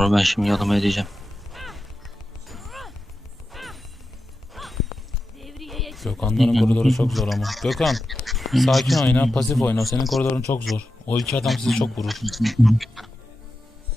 Onu ben şimdi yalama edeceğim. Gökhan'ların koridoru çok zor ama. Gökhan sakin oyna pasif oyna. Senin koridorun çok zor. O iki adam sizi çok vurur.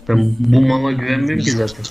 Ben bu mala güvenmiyorum ki zaten.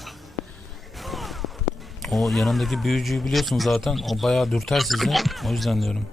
O yanındaki büyücüyü biliyorsun zaten. O bayağı dürter sizi. O yüzden diyorum.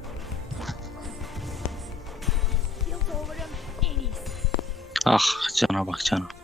Ah cana bak cana.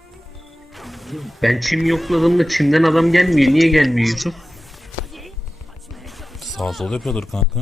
Ben çim yokladığımda çimden adam gelmiyor. Niye gelmiyor Yusuf? Sağ sol yapıyordur kanka.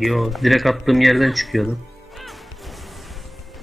Yo direkt attığım yerden çıkıyordu.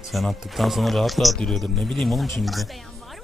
Sen attıktan sonra rahat rahat yürüyordur. Ne bileyim oğlum şimdi.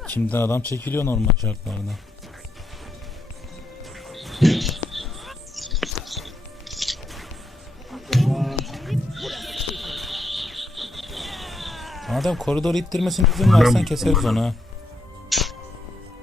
Şimdiden adam çekiliyor normal şartlarda. Madem koridoru ittirmesine izin versen keseriz onu ha.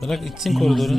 Bırak itsin koridoru.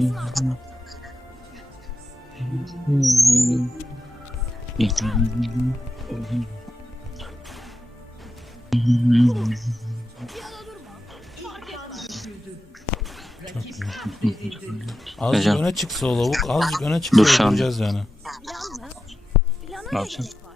Azıcık Hocam. öne çıksa o lavuk, azıcık öne çıksa Dur şu an. öldüreceğiz yani. Ne yapacaksın? gerek var?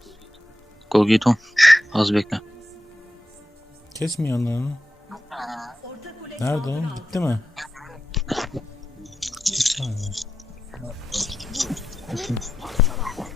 Go git on. Az bekle. Kesmiyor onları. Nerede o? Bitti mi?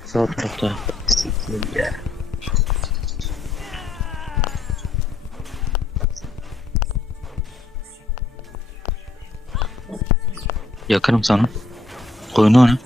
Sağ tarafta. Yakarım sana. Oyunu oyna.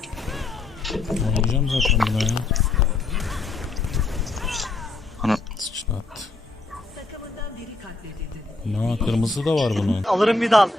Kırmızı da var bunun. Alırım bir dal.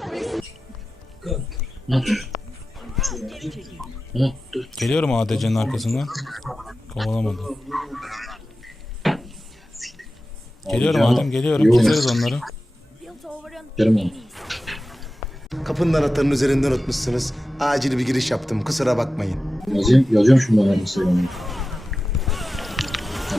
Geliyorum ADC'nin arkasından. Kovalamadı. Geliyorum Adem geliyorum. Keseriz onları. Yarım oldu. Kapının anahtarını üzerinde unutmuşsunuz. Acil bir giriş yaptım. Kusura bakmayın. Yazayım, yazıyorum şimdi ben Instagram'a.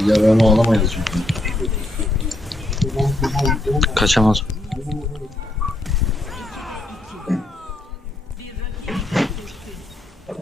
Ya ben ağlamayız çünkü. kaçamaz.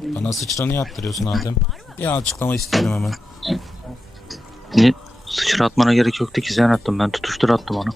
Bana sıçranı yaptırıyorsun Adem. Bir açıklama istiyorum hemen. Niye? Sıçra atmana gerek yoktu ki sen attın. Ben tutuştur attım onu.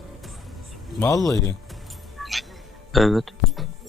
Vallahi Evet.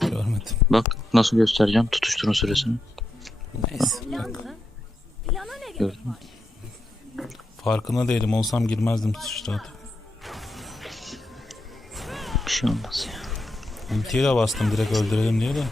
görmedim. Bak nasıl göstereceğim tutuşturun süresini. Neyse. Plana ne gerek var? Farkında değilim. Olsam girmezdim sıçrat. Bir şey olmaz ya. Ultiye de bastım direkt öldürelim diye de.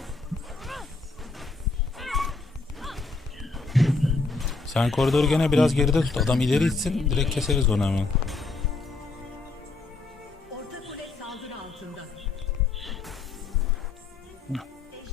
Sen koridoru gene biraz geride tut. Adam ileri itsin. Direkt keseriz onu hemen.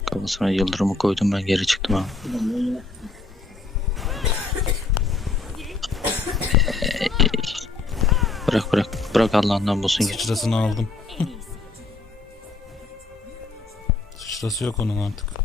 Kafasına yıldırımı koydum ben geri çıktım ha. Bırak bırak. Bırak Allah'ından bulsun geç. Sıçrasını aldım. Sıçrası yok onun artık.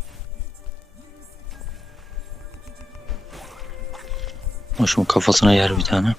Hoşum kafasına yer bir tane.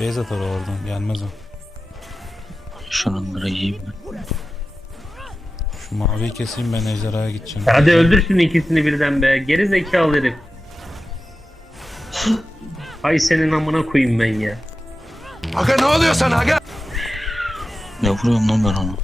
Beyz atar o oradan. Gelmez o. Şunları yiyeyim ben. Şu maviyi keseyim ben ejderhaya gideceğim. Hadi öldürsün ikisini birden be. Geri zekalı herif. Ay senin amına koyayım ben ya. Aga ne oluyor sana aga? Ne vuruyorum lan ben onu?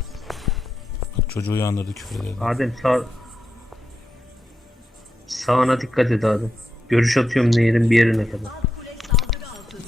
Bak çocuğu uyandırdı küfür edelim. Adem sağ... Sağına dikkat et Adem. Görüş atıyorum nehirin bir yerine kadar.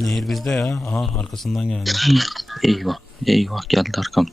Nehir bizde ya. Aha arkasından geldi. Eyvah. Eyvah geldi arkamdan.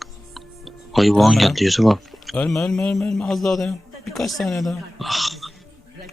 Ay boğan Tamam. geldi Yusuf abi. Ölme ölme ölme ölme. Az daha dayan. Birkaç saniye daha.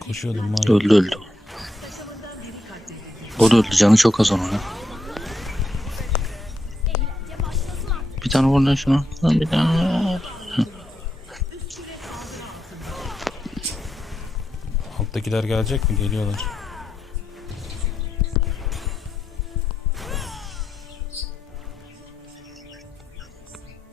Koşuyordum var. ya. Öldü öldü. O da öldü canı çok az onun artık. Bir tane vur lan şuna. Lan bir tane. Alttakiler gelecek mi? Geliyorlar.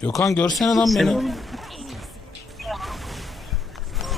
Gökhan görsene lan beni.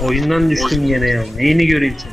Oyundan düştüm gene ya. Neyini göreyim seni?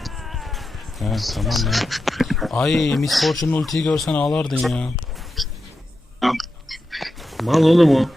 He tamam ya. Ay Miss Fortune ultiyi görsen ağlardın ya. Mal oğlum o.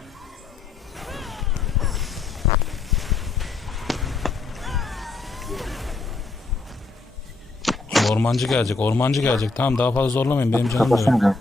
Ormancı gelecek. Ormancı gelecek. Tamam daha fazla zorlamayın. Benim canım da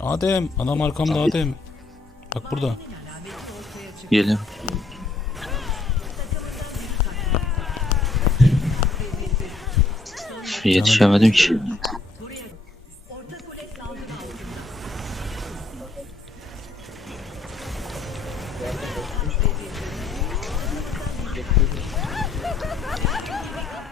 Adem. Adam arkamda Adem. Bak burada. Gelin. Yetişemedim ki.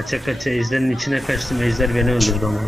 Kaça kaça ejderin içine kaçtım. Ejder beni öldürdü ama.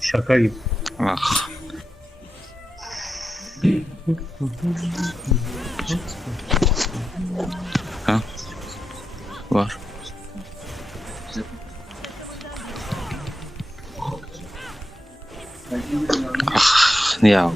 Şaka gibi. Ah. Ha? Var. Ah ya.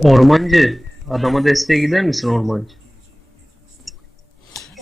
Ormancı. Adama desteğe gider misin ormancı?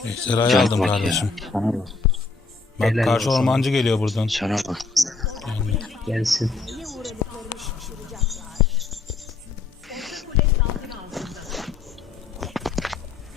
Ejderhayı Gel aldım bak kardeşim. Sana bak. Bak Helal karşı olsun. ormancı geliyor buradan. Sana bak. Yani Gelsin.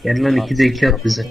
Gel lan 2'de 2 at bize.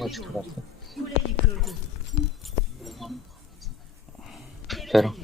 Ferhan.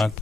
bak.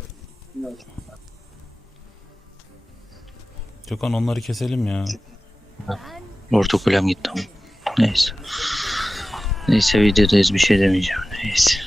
Gökhan onları keselim ya. Orta kulem gitti ama. Neyse. Neyse videodayız bir şey demeyeceğim. Neyse.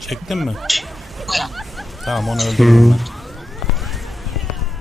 Çektin mi? Tamam onu öldürdüm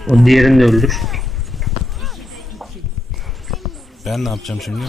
ben. O diğerini de öldür. Ben ne yapacağım şimdi?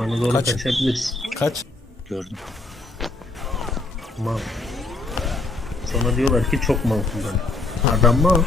Bana doğru Kaç? kaçabilirsin. Kaç? Gördüm. Mal. Sonra diyorlar ki çok mal kullan. Adam mal.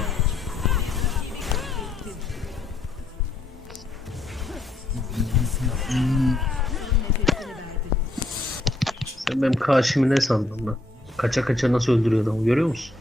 Sen benim Kaşim'i ne sandın lan? Kaça kaça nasıl öldürüyor adamı görüyor musun?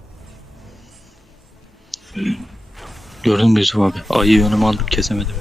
Gördün mü Yusuf abi? Ayı önüme aldım kesemedim.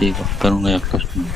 İyi bak ben ona yaklaştım.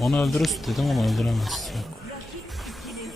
Onu öldürürüz dedim ama öldüremez.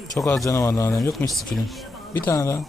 Çok az canı var daha Yok mu hiç skill'in? Bir tane daha.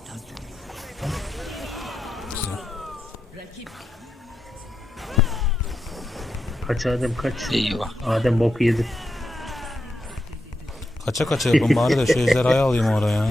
Güzel. Kaç Adem kaç. İyi bak. Adem boku yedi. Kaça kaça yapın bari de şu ejderhayı alayım oraya.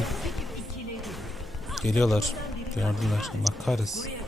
Geliyorlar. Gördüler. Allah kahretsin.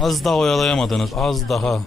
Az daha oyalayamadınız. Az daha.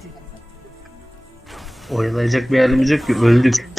Oyalayacak bir halimiz yok ki öldük.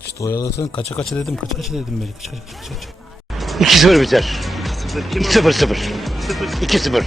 İşte oyalasın. Kaça kaça dedim. Kaça kaça dedim böyle. Kaça kaça kaça kaça. 2-0 biter. 2-0-0. 2-0.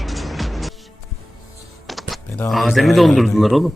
Bedava Adem'i ejderhayı dondurdular oğlum.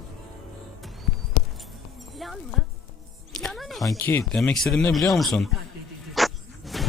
Kanki demek istediğim ne biliyor musun?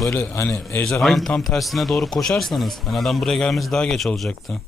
Böyle hani ejderhanın Hangi- tam tersine doğru koşarsanız hani adam buraya gelmesi daha geç olacaktı.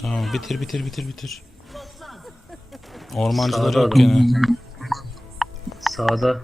Tamam bitir bitir bitir bitir. Ormancıları Sağda yok adam. gene. Sağda.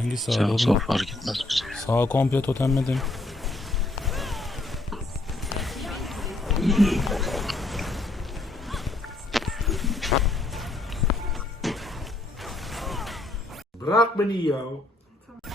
Hangi sağ Sağ oğlum? sol fark etmez bize. Sağa komple totemledim.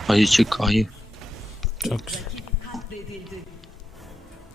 Ayı çık ayı. Çok güzel.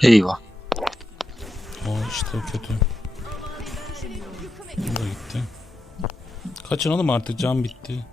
Eyvah. O işte o kötü. Bu da gitti. Kaçın oğlum artık can bitti.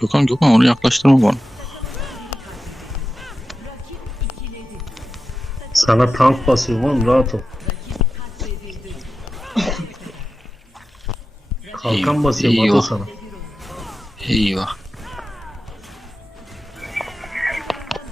Gökhan Gökhan onu yaklaştırma bana. Sana tank basıyorum oğlum rahat ol. Kalkan İyi- basıyorum iyi o. sana. Eyvah.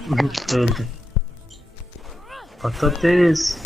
Öldü. Patates.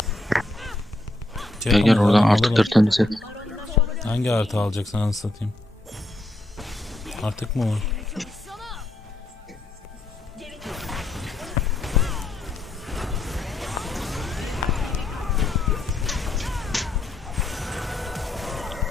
Şey Gel gel oradan alalım. artı dört tane set. Hangi artı alacaksın anasını satayım? Artık mı o?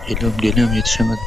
Geliyorum geliyorum yetişemedim.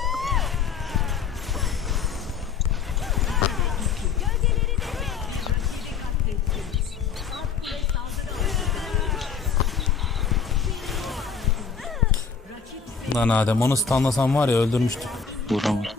Lan Adem onu stunlasam var ya öldürmüştük. Vuramadım.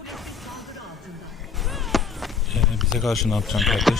Ee, bize karşı ne yapacaksın kardeş?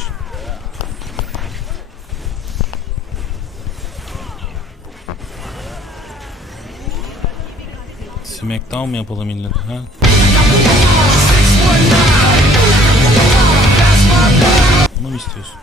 Smackdown mı yapalım da, Ha? Bunu mu istiyorsun?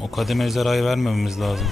O kademe ejderhayı vermememiz lazım.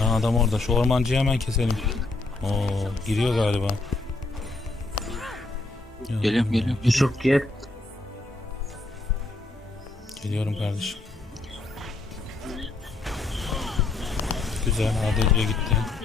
Aa, adam orada. Şu ormancıyı hemen keselim. Oo, giriyor galiba. Geliyorum geliyorum. Yusuf gel. Geliyorum kardeşim. Güzel, ADC'ye gitti.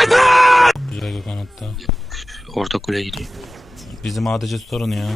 Yeter! Güzel Gökhan hatta. Orta kule gidiyor. Bizim ADC onu ya.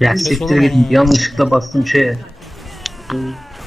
Ya siktir ya. Yanlışlıkla bastım şeye.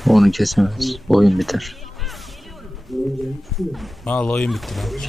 Onu kesemez. Oyun biter. Vallahi oyun bitti lan.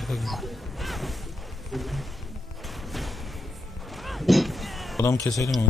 Adamı keselim mi?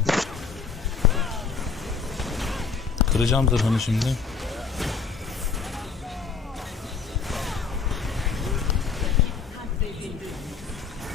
Kıracağım zırhını şimdi.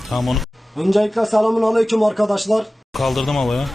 Tamam onu Öncelikle selamun aleyküm arkadaşlar. kaldırdım havaya.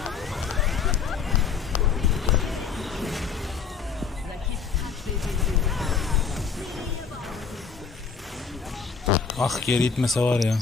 Ah geri itmese var ya.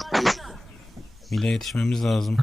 Mile yetişmemiz lazım.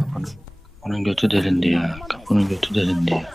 Onun götü delindi ya. Kapının götü delindi ya.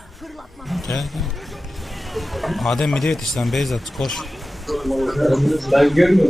Gel gel. Adem mide yetiş sen Beyzat koş.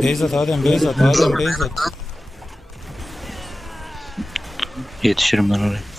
Beyzat Adem Beyzat Adem Beyzat. Yetişirim ben oraya.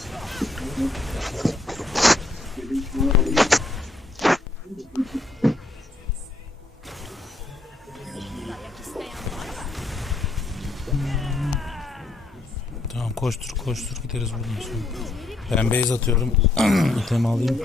Koştur koştur gideriz buradan sonra. Ben base atıyorum. İtem alayım.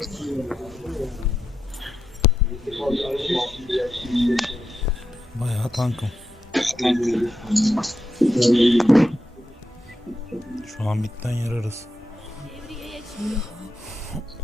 Bayağı tankım. Şu an bitten yararız.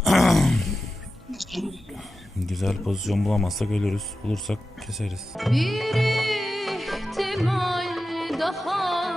Güzel pozisyon bulamazsak ölürüz. Bulursak keseriz. Bir ihtimal daha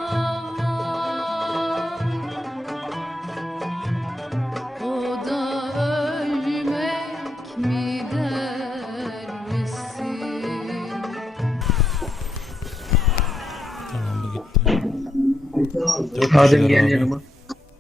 Dört Adem gel abi. yanıma.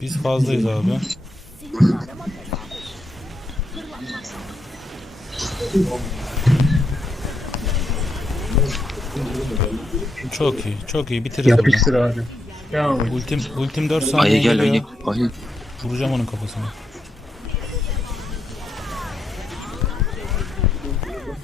Biz fazlayız abi. Çok iyi, çok iyi. Bitiririz bunu. Yapıştır Adem. Devam et. Ultim, ultim 4 saniye Ayı gel ayı. Ayı. Vuracağım onun kafasına.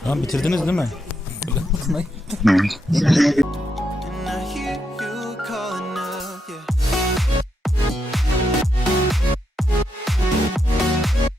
Tamam bitirdiniz değil mi? Hı.